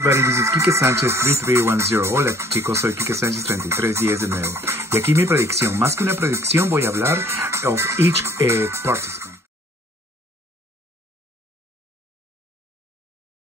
This is Kike Sánchez 3310. Hola chicos, soy Kike Sánchez 3310 de nuevo. Y aquí mi predicción. Más que una predicción, voy a hablar of each eh, participant.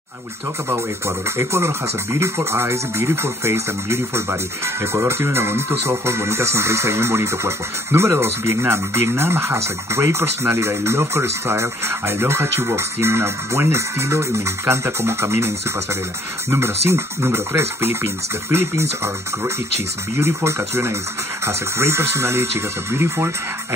I will talk about Ecuador. Ecuador has a beautiful eyes, beautiful face, and beautiful body. Ecuador tiene unos bonitos ojos, bonita sonrisa y un bonito cuerpo. Número dos, Vietnam. Vietnam has a great personality. I love her style. I love how she walks. Tiene un buen estilo y me encanta cómo camina en su pasarela. Número cinco, número tres, Philippines. The Philippines are great. She's beautiful. Katrina is, has a great personality. She has a beautiful uh,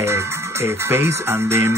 uh, face, and then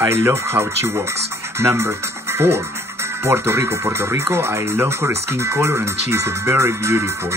I love how she walks. Number four. Puerto Rico. Puerto Rico, I love her skin color and she is very beautiful.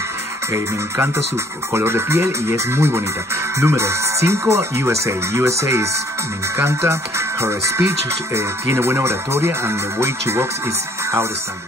Eh, me encanta su color de piel y es muy bonita. Número 5, USA. USA is, me encanta. Her speech eh, tiene buena oratoria and the way she walks is outstanding.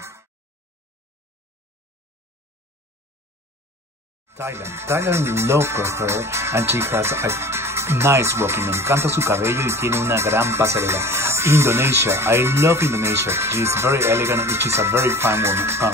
Thailand. Thailand love her and she has a nice walking. Me encanta su cabello y tiene una gran pasarela. Indonesia. I love Indonesia. She's very elegant and she's a very fine woman. Uh,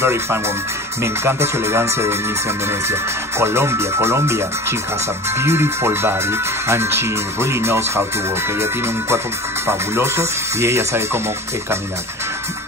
very fine woman. Me encanta su elegancia de Miss Indonesia. Colombia. Colombia. She has a beautiful body and she really knows how to walk. Ella tiene un cuerpo fabuloso y ella sabe cómo caminar.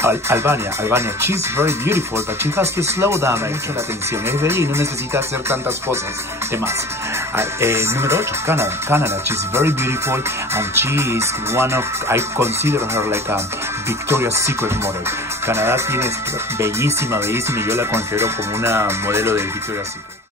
Al Albania, Albania, she's very beautiful, but she has to slow down mucho la atención. Es bella y no necesita hacer tantas cosas de más. Uh, eh, número 8, Canada. Canada, she's very beautiful and she is one of, I consider her like a Victoria's Secret model. Canadá tiene bellísima, bellísima y yo la considero como una modelo de Victoria's Secret.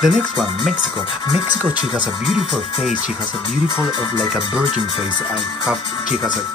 The next one, Mexico. Mexico, she has a beautiful face. She has a beautiful, like a virgin face. I have, she has a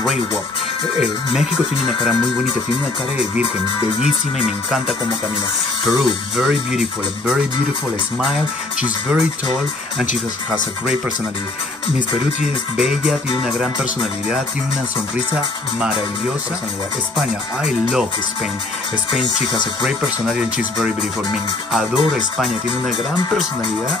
great walk. Eh, eh, México tiene una cara muy bonita. Tiene una cara de virgen, bellísima y me encanta cómo camina. Perú, very beautiful, a very beautiful smile. She's very tall and she has, a great personality. Miss Perú es bella, tiene una gran personalidad, tiene una sonrisa maravillosa. España, I love Spain. Spain, she has a great personality and she's very beautiful. Me adoro España, tiene una gran personalidad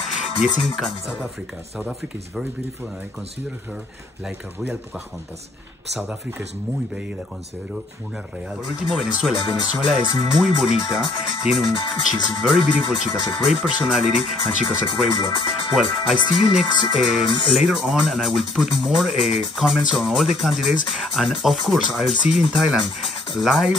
y es encantadora. South Africa. South Africa is very beautiful and I consider her like a real Pocahontas. South Africa muy bella y la considero una real. Por último, Venezuela. Venezuela es muy bonita. Tiene un, she's very beautiful. She has a great personality and she has a great work. Well, I see you next um, later on and I will put more uh, comments on all the candidates and of course I'll see you in Thailand live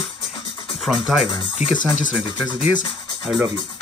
from Thailand. Kike Sanchez 3310. I love you.